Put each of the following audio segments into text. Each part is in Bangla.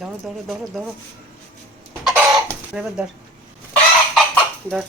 ধরো ধরো ধরো ধরো। এবার ধর। ধর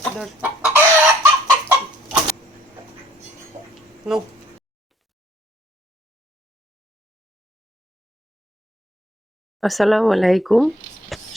আসসালামু আলাইকুম।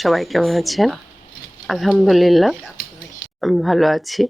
সবাই কেমন আছেন? আলহামদুলিল্লাহ, আমি ভালো আছি।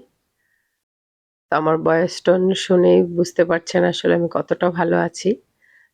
তো আমার বয়স টোন শুনেই বুঝতে পারছেন আসলে আমি কতটা ভালো আছি।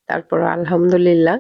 তারপর আলহামদুলিল্লাহ।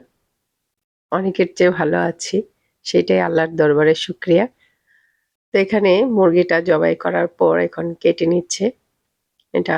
অনেকের চেয়ে ভালো আছি। সেটাই আল্লাহর দরবারে শুক্রিয়া। তো এখানে মুরগিটা জবাই করার পর এখন কেটে নিচ্ছে। এটা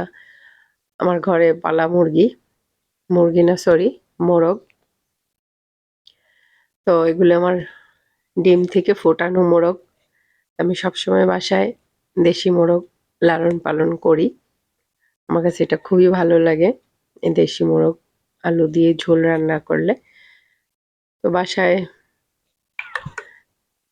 আমার ঘরে পালা মুরগি। মুরগি না সরি মোরগ। তো এগুলো আমার ডিম থেকে ফোটানো মোরগ। আমি সবসময় বাসায় দেশি মোরগ লালন পালন করি। আমার কাছে এটা খুবই ভালো লাগে দেশি মোরগ, আলু দিয়ে ঝোল রান্না করলে। তো বাসায়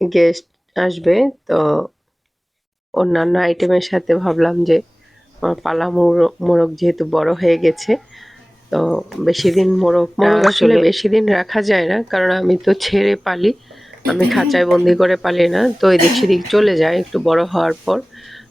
গেস্ট আসবে। তো অন্যান্য আইটেমের সাথে ভাবলাম যে আমার পালা মোরগ মোরগ যেহেতু বড় হয়ে গেছে তো বেশি দিন মোরগ মোরগ আসলে বেশি দিন রাখা যায় না কারণ আমি তো ছেড়ে পালি আমি খাঁচায় বন্দি করে পালি না তো এদিক সেদিক চলে যায় একটু বড় হওয়ার পর।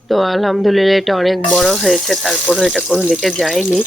তো আলহামদুলিল্লাহ এটা অনেক বড় হয়েছে তারপরে এটা কোনো দিকে যায়নি।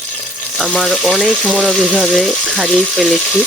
আমার অনেক মোরগ এভাবে হারিয়ে ফেলেছি।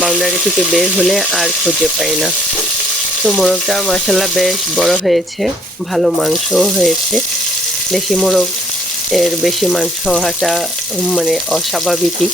বাউন্ডারি থেকে বের হলে আর খুঁজে পাই না। তো মোরগটা মাসাল্লাহ বেশ বড় হয়েছে, ভালো মাংসও হয়েছে। দেশি মোরগ এর বেশি মাংস হওয়াটা মানে অস্বাভাবিকই।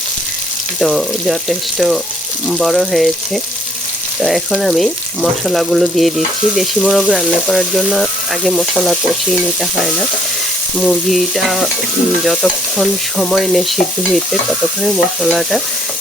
তো যথেষ্ট বড় হয়েছে। তো এখন আমি মশলাগুলো দিয়ে দিচ্ছি। দেশি মোরগ রান্না করার জন্য আগে মশলা কষিয়ে নিতে হয় না। মুরগিটা যতক্ষণ সময় নেই সিদ্ধ হইতে ততক্ষণে মশলাটা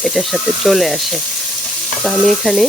এটার সাথে চলে আসে। তো আমি এখানে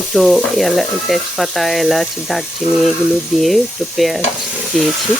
একটু এলা, তেজপাতা, এলাচ, দারচিনি এগুলো দিয়ে একটু পেঁয়াজ দিয়েছি।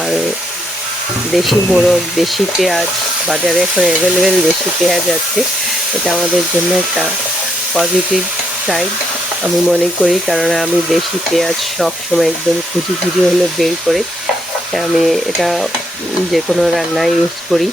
আর দেশি মোরগ, দেশি পেঁয়াজ, বাজারে এখন অ্যাভেলেবেল দেশি পেঁয়াজ আছে। এটা আমাদের জন্য একটা পজিটিভ সাইড আমি মনে করি, কারণ আমি দেশি পেঁয়াজ সব সময় একদম খুঁজি খুঁজি হলে বের করে। আমি এটা যে কোনো রান্নায় ইউজ করি।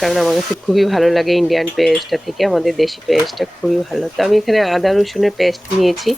কারণ আমার কাছে খুবই ভালো লাগে ইন্ডিয়ান পেস্টটা থেকে আমাদের দেশি পেস্টটা খুবই ভালো। তো আমি এখানে আদা রসুনের পেস্ট নিয়েছি।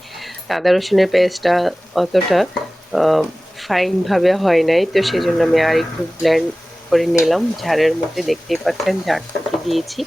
আদা রসুনের পেস্টটা অতটা ফাইনভাবে হয় নাই। তো সেই জন্য আমি আর একটু ব্ল্যান্ড করে নিলাম। ঝাড়ের মধ্যে দেখতেই পাচ্ছেন ঝাড়টাকে দিয়েছি।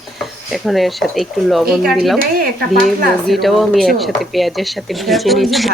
এখন এর সাথে একটু লবণ দিলাম। দিয়ে মুরগিটাও আমি একসাথে পেঁয়াজের সাথে ভেজে নিচ্ছি।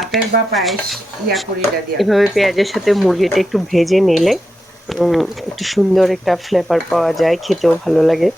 এভাবে পেঁয়াজের সাথে মুরগিটা একটু ভেজে নিলে একটু সুন্দর একটা ফ্লেভার পাওয়া যায়, খেতেও ভালো লাগে।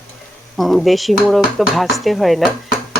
দেশি মোরগ তো ভাজতে হয় না।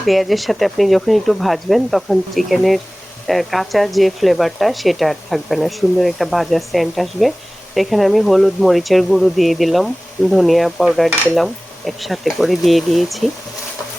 পেঁয়াজের সাথে আপনি যখন একটু ভাজবেন, তখন চিকেনের কাঁচা যে ফ্লেভারটা সেটা আর থাকবে না। সুন্দর একটা ভাজা সেন্ট আসবে। এখানে আমি হলুদ মরিচের গুঁড়ো দিয়ে দিলাম, ধনিয়া পাউডার দিলাম, একসাথে করে দিয়ে দিয়েছি।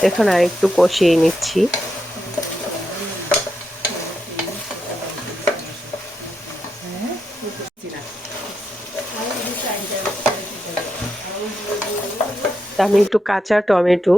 এখন আর একটু কষিয়ে নিচ্ছি। আমি একটু কাঁচা টমেটো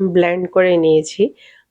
ব্লেন্ড করে নিয়েছি।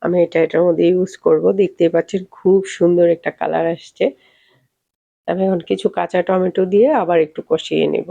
আমি এটা, এটার মধ্যে ইউজ করব। দেখতেই পাচ্ছেন খুব সুন্দর একটা কালার আসছে। আমি এখন কিছু কাঁচা টমেটো দিয়ে আবার একটু কষিয়ে নেব।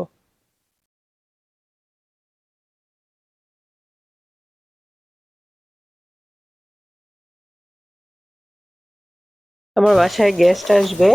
আমার বাসায় গেস্ট আসবে,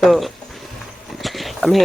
তো আমি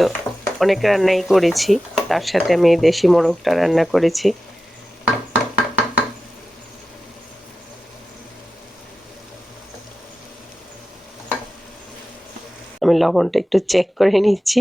অনেক রান্নাই করেছি। তার সাথে আমি দেশি মোরগটা রান্না করেছি। আমি লবণটা একটু চেক করে নিচ্ছি।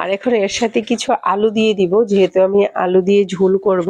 আর এখন এর সাথে কিছু আলু দিয়ে দিব। যেহেতু আমি আলু দিয়ে ঝুল করব,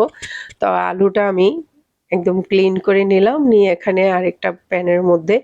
তো আলুটা আমি একদম ক্লিন করে নিলাম। নিয়ে এখানে আরেকটা প্যানের মধ্যে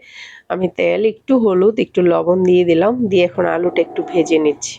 আমি তেল, একটু হলুদ, একটু লবণ দিয়ে দিলাম। দিয়ে এখন আলুটা একটু ভেজে নিচ্ছি।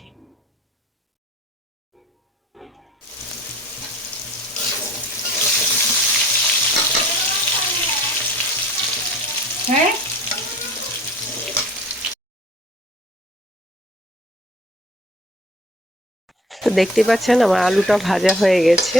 তো দেখতে পাচ্ছেন, আমার আলুটা ভাজা হয়ে গেছে।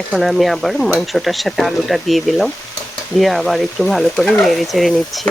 এখন আমি আবার মাংসটার সাথে আলুটা দিয়ে দিলাম। দিয়ে আবার একটু ভালো করে নেড়ে চেড়ে নিচ্ছি।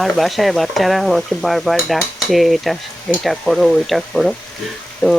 আর বাসায় বাচ্চারা আমাকে বারবার ডাকছে, এটা এটা করো, ওইটা করো। তো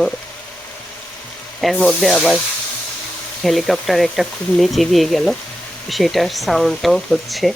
এর মধ্যে আবার হেলিকপ্টার একটা খুব নিচে দিয়ে গেল, সেটার সাউন্ডটাও হচ্ছে।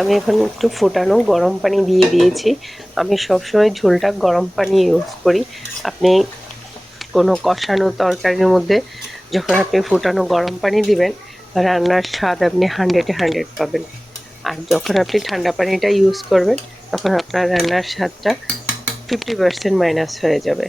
আমি এখন একটু ফোটানো গরম পানি দিয়ে দিয়েছি। আমি সবসময় ঝোলটা গরম পানি ইউজ করি। আপনি কোনো কষানো তরকারির মধ্যে যখন আপনি ফুটানো গরম পানি দিবেন, রান্নার স্বাদ আপনি হান্ড্রেডে হান্ড্রেড পাবেন। আর যখন আপনি ঠান্ডা পানিটা ইউজ করবেন, তখন আপনার রান্নার স্বাদটা ফিফটি পার্সেন্ট মাইনাস হয়ে যাবে।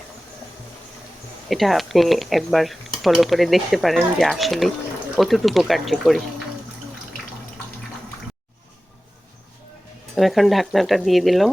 এটা আপনি একবার ফলো করে দেখতে পারেন যে আসলে কতটুকু কার্যকরী। আমি এখন ঢাকনাটা দিয়ে দিলাম।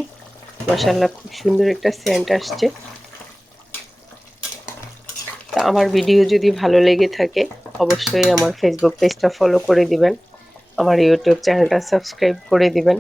মশাল্লা খুব সুন্দর একটা সেন্ট আসছে। তা আমার ভিডিও যদি ভালো লেগে থাকে, অবশ্যই আমার ফেসবুক পেজটা ফলো করে দিবেন। আমার ইউটিউব চ্যানেলটা সাবস্ক্রাইব করে দিবেন।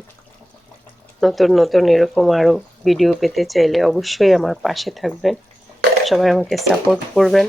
নতুন নতুন এরকম আরও ভিডিও পেতে চাইলে অবশ্যই আমার পাশে থাকবেন। সবাই আমাকে সাপোর্ট করবেন।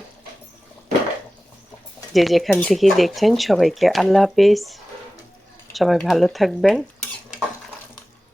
যে যেখান থেকেই দেখছেন সবাইকে আল্লাহ হাফিজ। সবাই ভালো থাকবেন।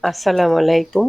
আসসালামু আলাইকুম।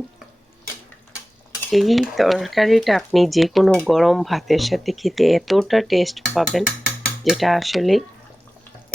এই তরকারিটা আপনি যে কোনো গরম ভাতের সাথে খেতে এতটা টেস্ট পাবেন, যেটা আসলে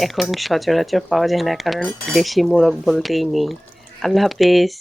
এখন সচরাচর পাওয়া যায় না, কারণ দেশি মোরগ বলতেই নেই। আল্লাহ হাফেজ।